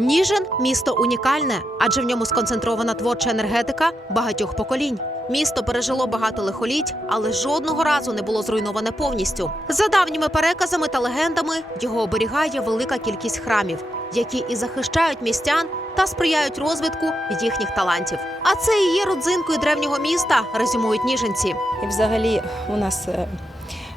Ніжин місто унікальне, адже в ньому сконцентрована творча енергетика багатьох поколінь. Місто пережило багато лихоліть, але жодного разу не було зруйноване повністю. За давніми переказами та легендами його оберігає велика кількість храмів, які і захищають містян та сприяють розвитку їхніх талантів. А це і є родзинкою древнього міста, резюмують ніжинці. І взагалі у нас е,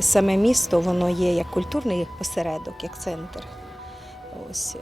саме місто, воно є як культурний осередок, як центр. Ось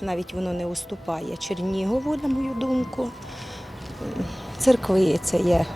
навіть воно не уступає Чернігову, на мою думку. Церкви це є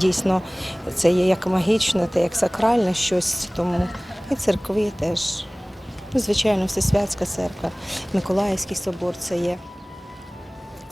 дійсно, це є як магічне, та як сакральне щось. Тому і церкви теж. Ну, звичайно, Всесвятська церква, Миколаївський собор це є.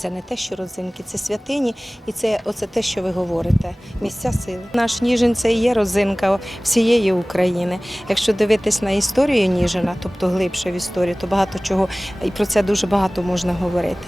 Це не те, що родзинки, це святині, і це оце те, що ви говорите. Місця сили. Наш Ніжин це і є родзинка всієї України. Якщо дивитись на історію Ніжина, тобто глибше в історію, то багато чого і про це дуже багато можна говорити.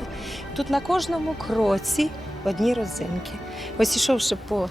Тут на кожному кроці одні родзинки. Ось ішовши по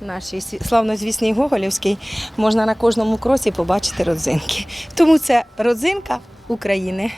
нашій славнозвісній Гоголівській, можна на кожному кроці побачити родзинки. Тому це родзинка України.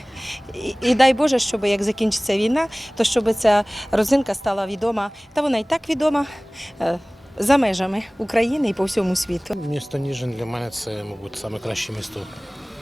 І, і дай Боже, щоб як закінчиться війна, то щоб ця родзинка стала відома, та вона і так відома е, за межами України і по всьому світу. Місто Ніжин для мене це, мабуть, саме краще місто.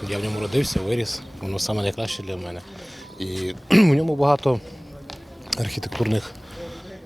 Я в ньому родився, виріс. Воно саме найкраще для мене. І у ньому багато архітектурних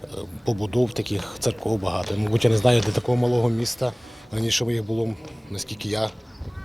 е, побудов, таких церков багато. Мабуть, я не знаю, де такого малого міста. Раніше їх було, наскільки я,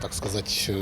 так сказати, е,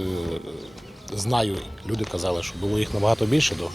знаю. Люди казали, що було їх набагато більше до,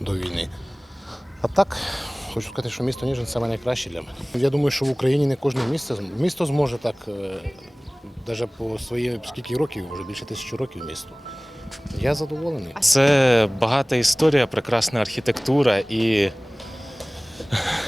до війни. А так, хочу сказати, що місто Ніжин саме найкраще для мене. Я думаю, що в Україні не кожне місто місто зможе так, навіть по своїй скільки років, вже більше тисячі років місту. Я задоволений. Це багата історія, прекрасна архітектура і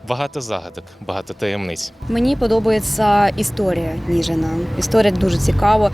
багато загадок, багато таємниць. Мені подобається історія Ніжина. Історія дуже цікава.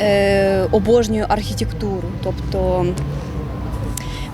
Е, обожнюю архітектуру. Тобто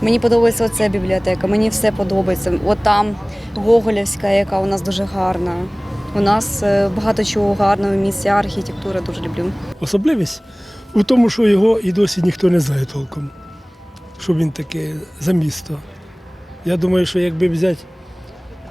мені подобається оця бібліотека, мені все подобається. От там Гоголівська, яка у нас дуже гарна. У нас е, багато чого гарного місця, архітектура дуже люблю. Особливість у тому, що його і досі ніхто не знає толком, що він таке за місто. Я думаю, що якби взяти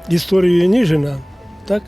історію Ніжина, так,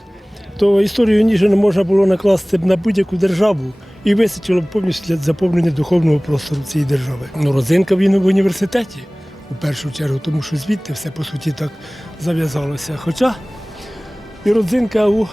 то історію Ніжина можна було накласти на будь-яку державу і вистачило повністю для заповнення духовного простору цієї держави. Ну, родзинка він в університеті, у першу чергу, тому що звідти все по суті так зав'язалося. Хоча і родзинка у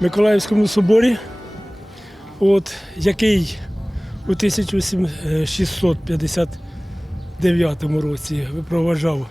Миколаївському соборі, от, який у 1659 році випроваджав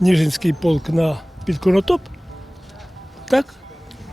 Ніжинський полк на під Конотоп, так?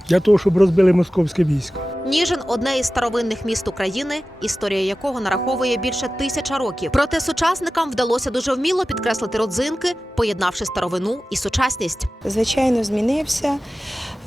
Для того, щоб розбили московське військо. Ніжин одне із старовинних міст України, історія якого нараховує більше тисяча років. Проте сучасникам вдалося дуже вміло підкреслити родзинки, поєднавши старовину і сучасність. Звичайно, змінився.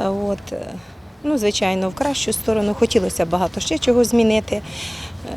Е, От, е, ну, звичайно, в кращу сторону хотілося багато ще чого змінити. Е,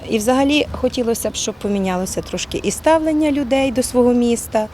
І взагалі хотілося б, щоб помінялося трошки і ставлення людей до свого міста.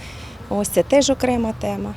Ось це теж окрема тема.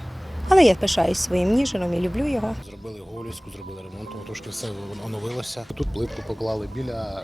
Але я пишаюсь своїм ніжином і люблю його. Зробили Голівську, зробили ремонт, тому трошки все оновилося. Тут плитку поклали біля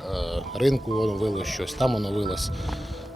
е, ринку, оновили щось, там оновилось.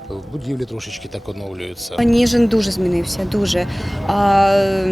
В будівлі трошечки так оновлюються. Ніжин дуже змінився, дуже. А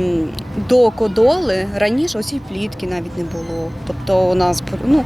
до Кодоли раніше оці плітки навіть не було. Тобто у нас ну,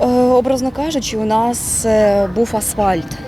е, образно кажучи, у нас е, був асфальт.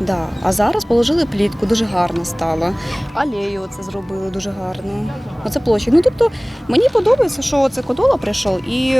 Да. А зараз положили плітку, дуже гарно стало. Алею це зробили дуже гарно. Оце площадь. Ну тобто мені подобається, що оце Кодола прийшов і,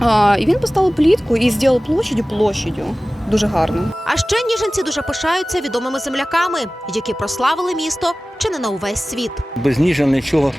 а, і він поставив плітку і зробив площадю площадю. Дуже гарно. А ще ніжинці дуже пишаються відомими земляками, які прославили місто чи не на увесь світ. Без Ніжина нічого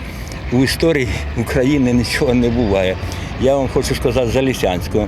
в історії України нічого не буває. Я вам хочу сказати за Лісянського.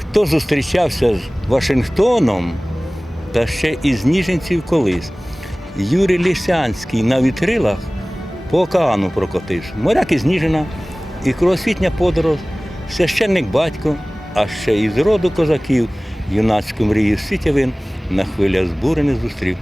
Хто зустрічався з Вашингтоном та ще із Ніжинців колись? Юрій Лісянський на вітрилах по океану прокотився. Моряк із Ніжина і кругосвітня подорож, священник батько, а ще із роду козаків, юнацьку мрію Сітєвин на хвилях збурених зустрів.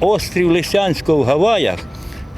Острів Лисянського в Гаваях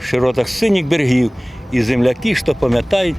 в широтах синіх берегів і земляки, що пам'ятають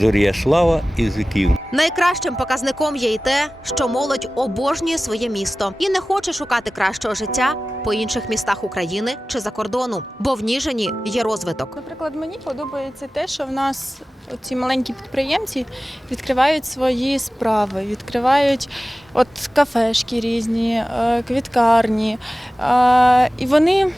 Зорія Слава із віків. Найкращим показником є й те, що молодь обожнює своє місто і не хоче шукати кращого життя по інших містах України чи за кордону, бо в Ніжині є розвиток. Наприклад, мені подобається те, що в нас ці маленькі підприємці відкривають свої справи, відкривають от кафешки різні, е, квіткарні. Е, І вони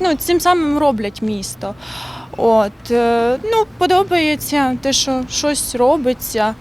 ну, цим самим роблять місто. От, е, ну, подобається те, що щось робиться.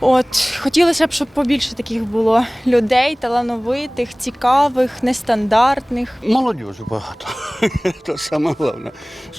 От, хотілося б, щоб побільше таких було людей, талановитих, цікавих, нестандартних. Молодежи багато. Це саме головне.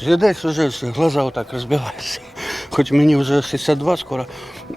Людей вже глаза отак розбиваються. Хоч мені вже 62 скоро,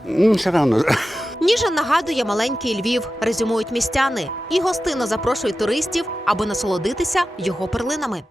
ну все одно. Ніжин нагадує маленький Львів, резюмують містяни і гостинно запрошують туристів, аби насолодитися його перлинами.